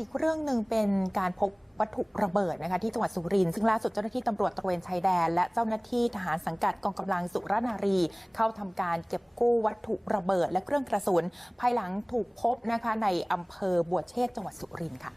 อีกเรื่องหนึ่งเป็นการพบวัตถุระเบิดนะคะที่จังหวัดสุรินทร์ซึ่งล่าสุดเจ้าหน้าที่ตำรวจตระเวนชายแดน และเจ้าหน้าที่ทหารสังกัดกองกำลังสุรนารี เข้าทำการเก็บกู้วัตถุระเบิด และเครื่องกระสุน ภายหลังถูกพบนะคะในอำเภอบัวเชษจังหวัดสุรินทร์ค่ะ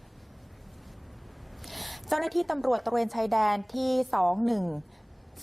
เจ้าหน้าที่ตำรวจตระเวนชายแดนที่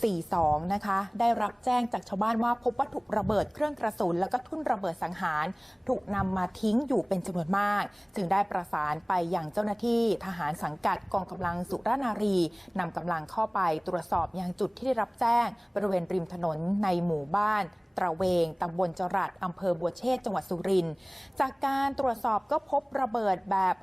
42 นะคะ ได้รับแจ้งจากชาวบ้านว่าพบวัตถุระเบิดเครื่องกระสุน แล้วก็ทุ่นระเบิดสังหาร ถูกนำมาทิ้งอยู่เป็นจำนวนมาก จึงได้ประสานไปยังเจ้าหน้าที่ทหารสังกัดกองกำลังสุรานารีนำกำลังเข้าไปตรวจสอบยังจุดที่ได้รับแจ้ง บริเวณริมถนนในหมู่บ้านตระเวง ตำบลจรัดอำเภอบัวเชษจังหวัดสุรินทร์ จากการตรวจสอบก็พบระเบิดแบบ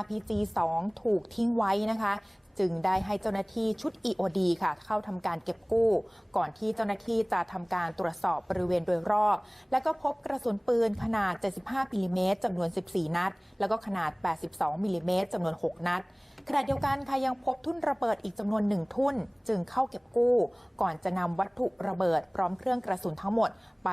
RPG 2 ถูกทิ้งไว้นะคะ จึงได้ให้เจ้าหน้าที่ชุด EOD ค่ะ เข้าทำการเก็บกู้ ก่อนที่เจ้าหน้าที่จะทำการตรวจสอบบริเวณโดยรอบ และก็พบกระสุนปืนขนาด 75มิลลิเมตรจำนวน 14 นัด แล้วก็ขนาด 82มิลลิเมตรจำนวน 6 นัดขณะเดียวกันค่ะยังพบทุ่นระเบิดอีกจำนวนหนึ่งทุ่น จึงเข้าเก็บกู้ ก่อนจะนำวัตถุระเบิด พร้อมเครื่องกระสุนทั้งหมด ไป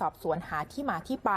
สอบสวนหาที่มาที่ไป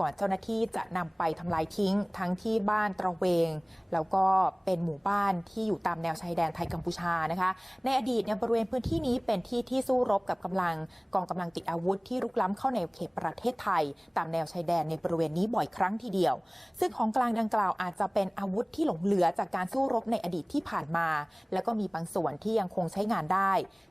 ก่อนเจ้าหน้าที่จะนำไปทำลายทิ้ง ทั้งที่บ้านตระเวง แล้วก็เป็นหมู่บ้านที่อยู่ตามแนวชายแดนไทยกัมพูชานะคะ ในอดีตเนี่ยบริเวณพื้นที่นี้เป็นที่ที่สู้รบกับกำลังกองกำลังติดอาวุธที่รุกล้ำเข้าในเขตประเทศไทย ตามแนวชายแดนในบริเวณนี้บ่อยครั้งทีเดียว ซึ่งของกลางดังกล่าวอาจจะเป็นอาวุธที่หลงเหลือจากการสู้รบในอดีตที่ผ่านมา แล้วก็มีบางส่วนที่ยังคงใช้งานได้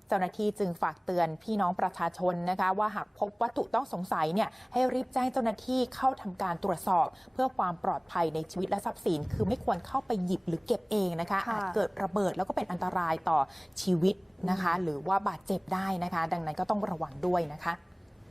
เจ้าหน้าที่จึงฝากเตือนพี่น้องประชาชนนะคะ ว่าหากพบวัตถุต้องสงสัยเนี่ยให้รีบแจ้งเจ้าหน้าที่เข้าทำการตรวจสอบ เพื่อความปลอดภัยในชีวิตและทรัพย์สิน คือไม่ควรเข้าไปหยิบหรือเก็บเองนะคะค่ะอาจเกิดระเบิดแล้วก็เป็นอันตรายต่อชีวิตนะคะ หรือว่าบาดเจ็บได้นะคะ ดังนั้นก็ต้องระวังด้วยนะคะ